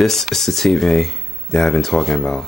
this is the TV that I've been talking about.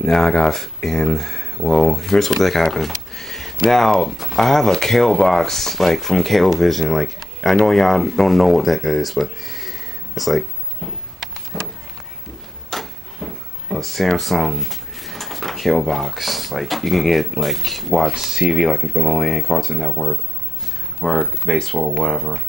Now I got in. Well, here's what that happened. Now I have a Kale box like from Cablevision. Like I know y'all don't know what that is, but it's like a Samsung Kale box. Like you can get like watch TV like Nickelodeon, Cartoon Network, work, baseball, whatever.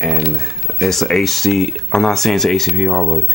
And it's a HC. I'm not saying it's an HD PVR, but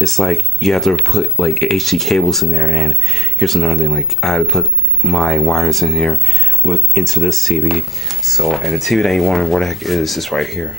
it's like you have to put like HD cables in there. And here's another thing: like I had to put my wires in here with into this TV. So and the TV that you wondering where the heck is is right here.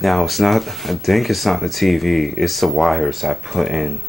Now it's not. I think it's not the TV. It's the wires I put in.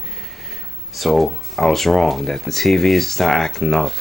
So I was wrong. That the TV is not acting up.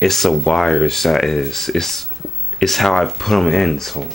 It's the wires that is. It's it's how I put them in. So.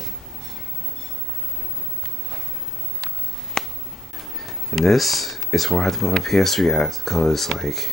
And this is where I have to put my PS3 at, cause like,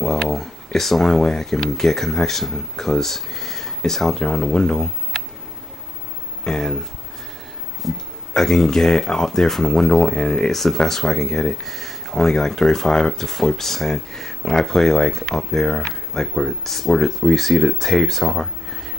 well, it's the only way I can get connection, cause it's out there on the window, and I can get out there from the window, and it's the best way I can get it. I only get like 35 up to 40 percent. When I play like up there, like where it's where, the, where you see the tapes are,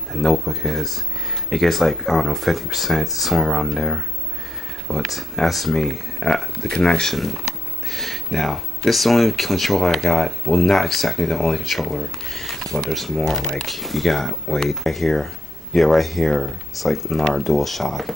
the notebook is, it gets like I don't know 50 percent, somewhere around there but that's me uh, the connection. Now this is the only controller I got. Well not exactly the only controller but there's more like you got wait right here. Yeah right here. It's like another DualShock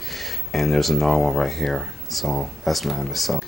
and there's another one right here. So that's my myself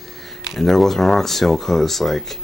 and there goes my Roxio cause like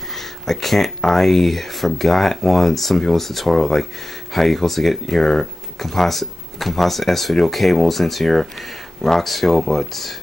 I can't I forgot one some people's tutorial like how you're supposed to get your composite composite S video cables into your Roxio but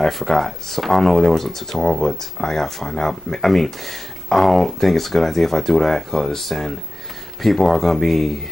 I forgot. So I don't know there was a tutorial, but I gotta find out. I mean, I don't think it's a good idea if I do that because then people are gonna be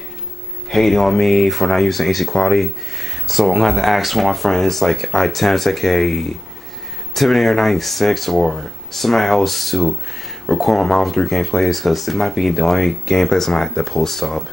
hating on me for not using AC quality. So I'm gonna have to ask one of my friends, like I tend to take a Air 96 or somebody else to record my Marvel 3 gameplays because it might be the only gameplays I might have to post up.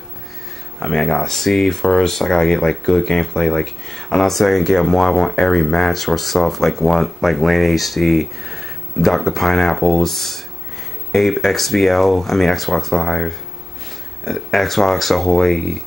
I mean, I gotta see first. I gotta get like good gameplay. Like, I'm not saying I can get more. I want every match or stuff like one like Lane HD, Dr. Pineapples, Ape XBL. I mean Xbox Live, uh, Xbox Ahoy.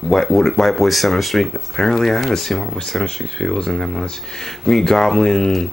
White White Boy Seventh Street. Apparently, I haven't seen White Boy Seventh Street videos in that much. Green Goblin,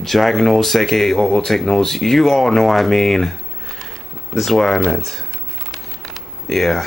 Dragon Oh Take Nose. You all know what I mean. This is what I meant yeah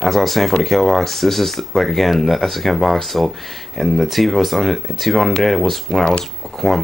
as I was saying for the kill box, this is like again the SK box. So, and the TV was on the TV on there was when I was.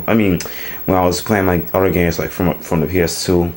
I mean, when I was playing like other games like from from the PS2.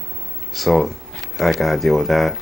So, I gotta deal with that.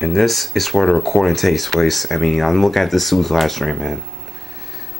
And this is where the recording takes place. I mean, I'm looking at this Sue's live stream, man.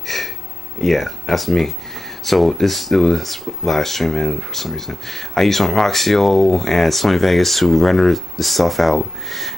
yeah, that's me. So this it was live streaming for some reason. I used on Roxio and Sony Vegas to render the stuff out,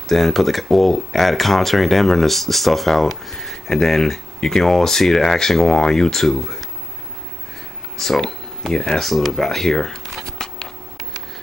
then put the well add a commentary and then render the stuff out, and then you can all see the action go on YouTube. So yeah, that's a little about here.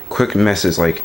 Quick message, like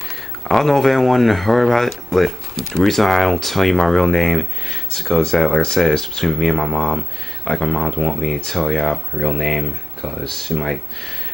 I don't know if anyone heard about it, but the reason I don't tell you my real name is because that, like I said, it's between me and my mom. Like my mom don't want me to tell y'all my real name because she might.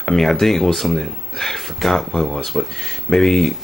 I mean, I think it was something. I forgot what it was, but maybe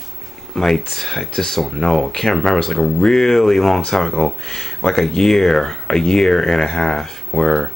might. I just don't know. I can't remember. It's like a really long time ago, like a year, a year and a half, where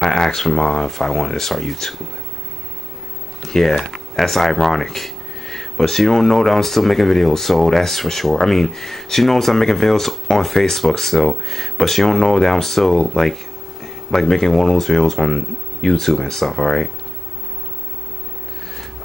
I asked my mom if I wanted to start YouTube. Yeah, that's ironic. But she don't know that I'm still making videos, so that's for sure. I mean, she knows I'm making videos on Facebook still, but she don't know that I'm still like, like making one of those videos on YouTube and stuff. All right.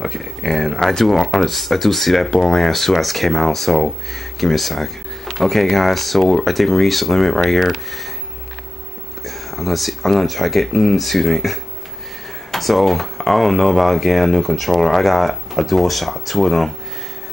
Okay, and I do I do see that Borderlands 2 has came out, so give me a sec. Okay, guys, so I we reached the limit right here. I'm gonna see. I'm gonna try to get. Mm, excuse me. So I don't know about getting a new controller. I got a DualShock, two of them.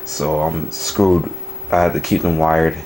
So I'm screwed. I had to keep them wired.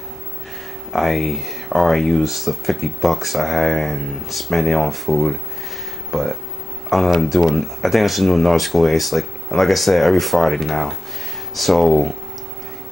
I already used the 50 bucks I had and spent it on food. But um, I'm gonna do. An, I think I should do another school days. Like like I said, every Friday now. So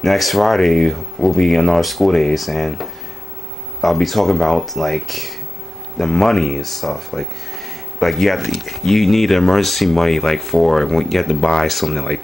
next Friday will be another school days, and I'll be talking about like the money and stuff. Like like you have to, you need emergency money like for when you have to buy something like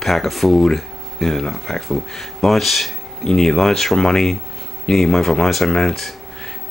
pack of food, you know, not pack food, lunch. You need lunch for money. You need money for lunch. I meant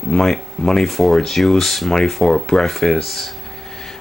money money for juice, money for breakfast,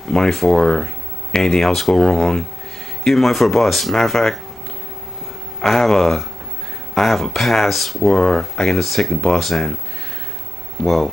money for anything else go wrong, even money for a bus. Matter of fact, I have a I have a pass where I can just take the bus and well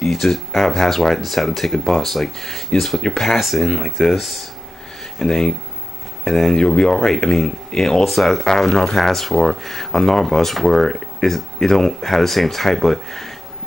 you just I have a pass where I just have to take a bus. Like you just put your pass in like this, and then and then you'll be all right. I mean, it also I have another pass for another bus where is you don't have the same type, but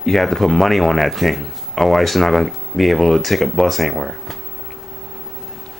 you have to put money on that thing. Otherwise, you're not gonna be able to take a bus anywhere.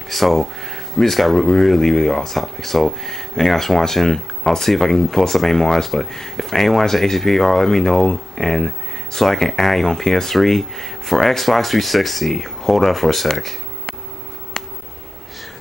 So we just got really, really off topic. So thank you guys for watching. I'll see if I can post up any more. But if anyone has an HD PVR, let me know and so I can add you on PS3 for Xbox 360. Hold up for a sec.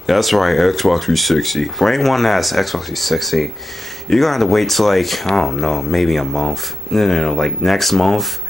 That's right, Xbox 360. For anyone that has Xbox 360, you're gonna have to wait till like I don't know, maybe a month. No, no, no, like next month,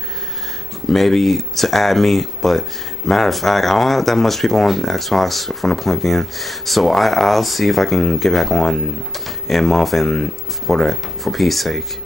maybe to add me. But matter of fact, I don't have that much people on Xbox from the point being. So I I'll see if I can get back on in a month and for the for peace sake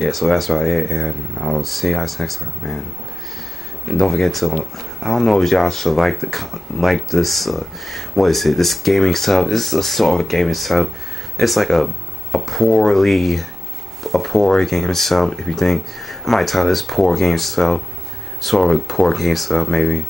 yeah, so that's about it, and I'll see you guys next time, man. And don't forget to, I don't know if y'all should like the like this, uh, what is it? This gaming sub. This is a sort of a gaming sub. It's like a a poorly a poor game sub. If you think I might title this poor game sub, sort of a poor game sub maybe.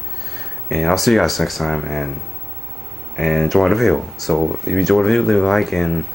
And I'll see you guys next time, and and enjoy the video. So if you enjoyed the video, leave a like and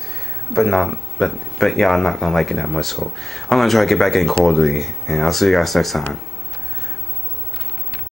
but not but but yeah, I'm not gonna like it that much. So I'm gonna try to get back in Call of Duty, and I'll see you guys next time.